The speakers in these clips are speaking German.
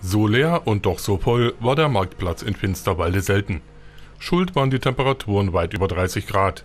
So leer und doch so voll war der Marktplatz in Finsterwalde selten. Schuld waren die Temperaturen weit über 30 Grad.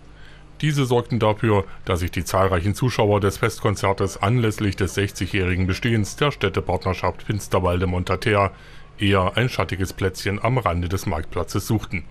Diese sorgten dafür, dass sich die zahlreichen Zuschauer des Festkonzertes anlässlich des 60-jährigen Bestehens der Städtepartnerschaft Finsterwalde-Montater eher ein schattiges Plätzchen am Rande des Marktplatzes suchten.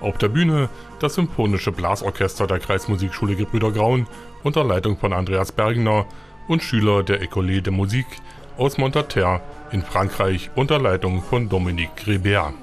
Auf der Bühne das symphonische Blasorchester der Kreismusikschule Gebrüder Graun unter Leitung von Andreas Bergner und Schüler der École de Musique aus Montater in Frankreich unter Leitung von Dominique Ribert.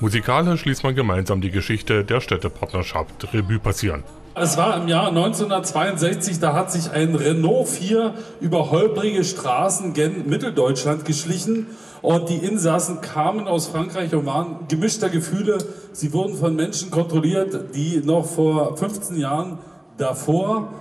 Musikalisch ließ man gemeinsam die Geschichte der Städtepartnerschaft Revue passieren. Es war im Jahr 1962, da hat sich ein Renault 4 über holprige Straßen gen Mitteldeutschland geschlichen und die Insassen kamen aus Frankreich und waren gemischter Gefühle. Sie wurden von Menschen kontrolliert, die noch vor 15 Jahren davor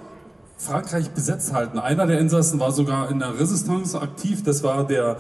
Frankreich besetzt halten. Einer der Insassen war sogar in der Resistance aktiv. Das war der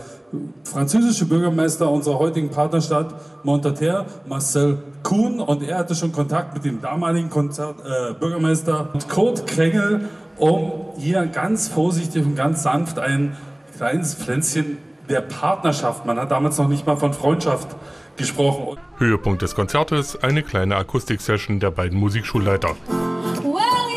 französische Bürgermeister unserer heutigen Partnerstadt Montater, Marcel Kuhn. Und er hatte schon Kontakt mit dem damaligen Konzert, äh, Bürgermeister Kurt Krengel, um hier ganz vorsichtig und ganz sanft ein kleines Pflänzchen der Partnerschaft, man hat damals noch nicht mal von Freundschaft gesprochen. Höhepunkt des Konzertes eine kleine Akustiksession der beiden Musikschulleiter.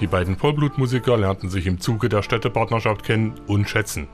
Die beiden Vollblutmusiker lernten sich im Zuge der Städtepartnerschaft kennen und schätzen.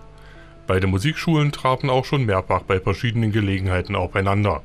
Beide Musikschulen trafen auch schon mehrfach bei verschiedenen Gelegenheiten aufeinander.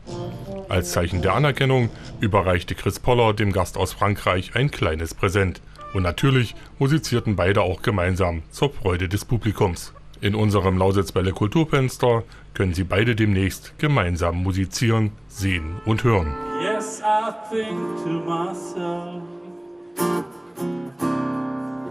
Als Zeichen der Anerkennung überreichte Chris Poller dem Gast aus Frankreich ein kleines Präsent. Und natürlich musizierten beide auch gemeinsam zur Freude des Publikums. In unserem Lausitzwelle Kulturfenster können Sie beide demnächst gemeinsam musizieren, sehen und hören. Yes, I think to myself,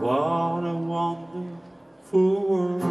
what a wonderful world.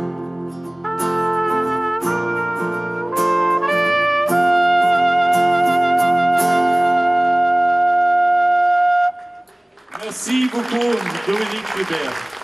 Merci beaucoup, Dominique Hubert.